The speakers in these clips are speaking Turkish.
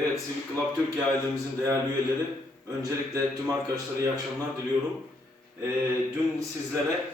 Evet, Civic Club Türkiye ailemizin değerli üyeleri, öncelikle tüm arkadaşlara iyi akşamlar diliyorum. Ee, dün sizlere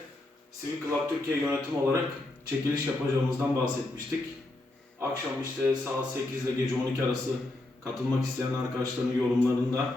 Civic Club Türkiye yönetim olarak çekiliş yapacağımızdan bahsetmiştik. Akşam işte saat 8 ile gece 12 arası katılmak isteyen arkadaşların yorumlarında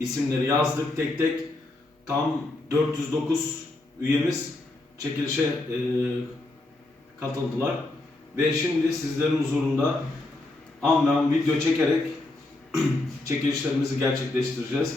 isimleri yazdık tek tek. Tam 409 üyemiz çekilişe e, katıldılar. Ve şimdi sizlerin huzurunda an ve an video çekerek çekilişlerimizi gerçekleştireceğiz.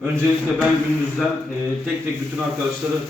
Öncelikle ben gündüzden e, tek tek bütün arkadaşları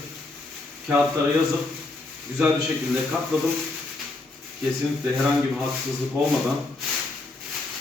kağıtlara yazıp güzel bir şekilde katladım. Kesinlikle herhangi bir haksızlık olmadan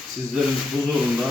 sizlerin huzurunda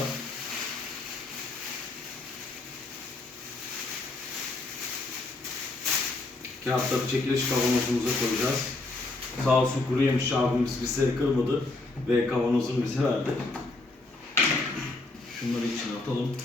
kağıtları çekiliş kavanozumuza koyacağız. Sağ olsun kuru yemiş abimiz bizleri kırmadı ve kavanozunu bize verdi. Şunları içine atalım.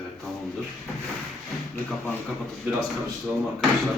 Evet tamamdır. Ve kapağını kapatıp biraz karıştıralım arkadaşlar.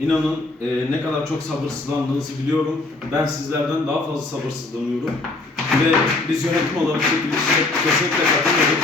İnanın e, ne kadar çok sabırsızlandığınızı biliyorum. Ben sizlerden daha fazla sabırsızlanıyorum. Ve biz yönetim olarak çekilişe kesinlikle katılmadık.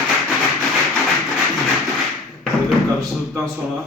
Şöyle bir karıştırdıktan sonra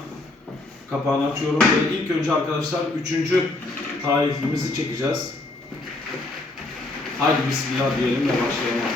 kapağını açıyorum ve ilk önce arkadaşlar üçüncü tarihlimizi çekeceğiz. Haydi bismillah diyelim ve başlayalım.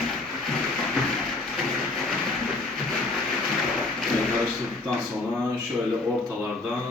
Ve karıştırdıktan sonra şöyle ortalardan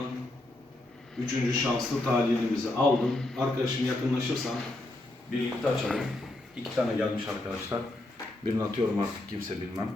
Üçüncü şanslı talihimizi aldım. Arkadaşım yakınlaşırsan birlikte açalım. İki tane gelmiş arkadaşlar. Birini atıyorum artık kimse bilmem.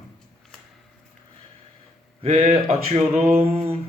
Ve açıyorum.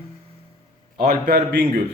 Alper Bingül.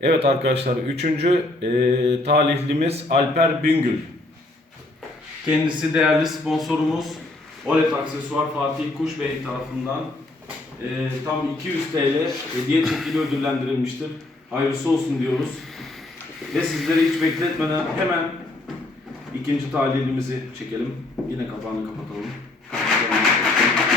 Evet arkadaşlar üçüncü e, talihlimiz Alper Bingül. Kendisi değerli sponsorumuz OLED Aksesuar Fatih Kuşbey tarafından e, tam 200 TL hediye çekili ödüllendirilmiştir. Hayırlısı olsun diyoruz. Ve sizleri hiç bekletmeden hemen ikinci talihimizi çekelim. Yine kapağını kapatalım.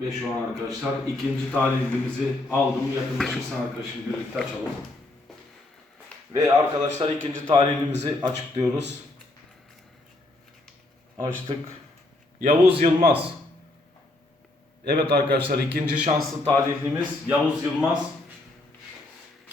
Ve şu an arkadaşlar ikinci talihimizi aldım. Yakınlaşırsan arkadaşım birlikte açalım. Ve arkadaşlar ikinci talihimizi açıklıyoruz. Açtık. Yavuz Yılmaz. Evet arkadaşlar ikinci şanslı talihlimiz Yavuz Yılmaz.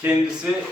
Kendisi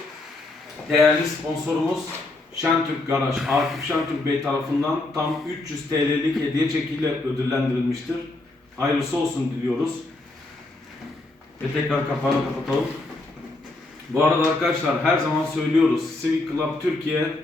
değerli sponsorumuz Şentürk Garaj, Akif Şentürk Bey tarafından tam 300 TL'lik hediye çekiyle ödüllendirilmiştir. Hayırlısı olsun diliyoruz. Ve tekrar kapağını kapatalım. Bu arada arkadaşlar her zaman söylüyoruz. Civic Club Türkiye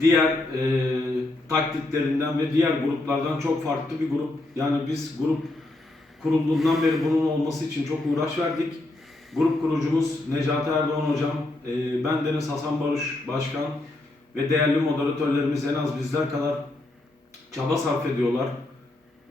diğer e, taklitlerinden ve diğer gruplardan çok farklı bir grup. Yani biz grup kurulduğundan beri bunun olması için çok uğraş verdik. Grup kurucumuz Necati Erdoğan Hocam, e, ben Deniz Hasan Barış Başkan ve değerli moderatörlerimiz en az bizler kadar çaba sarf ediyorlar.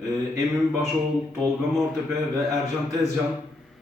Ee, Emin Başoğlu, Tolga Mortepe ve Ercan Tezcan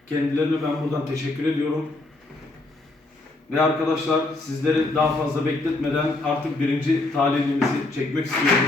kendilerine ben buradan teşekkür ediyorum. Ve arkadaşlar sizleri daha fazla bekletmeden artık birinci talihimizi çekmek istiyorum.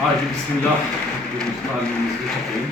Haydi bismillah. Birinci talihimizi de çekelim.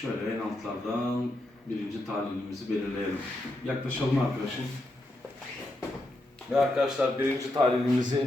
Şöyle en altlardan birinci talihimizi belirleyelim. Yaklaşalım arkadaşım. Ve arkadaşlar birinci talihimizi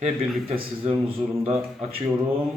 hep birlikte sizlerin huzurunda açıyorum.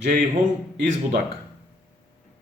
Ceyhun İzbudak.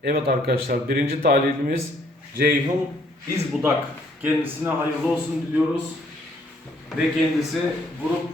Evet arkadaşlar birinci talihimiz Ceyhun İzbudak. Kendisine hayırlı olsun diliyoruz. Ve kendisi grup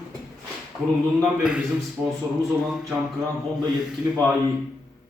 kurulduğundan beri bizim sponsorumuz olan Çamkıran Honda yetkili bayi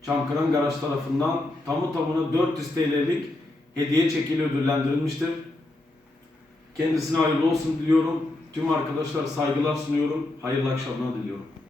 Çamkıran Garaj tarafından tamı tamına 400 TL'lik hediye çekili ödüllendirilmiştir. Kendisine hayırlı olsun diliyorum. Tüm arkadaşlar saygılar sunuyorum. Hayırlı akşamlar diliyorum.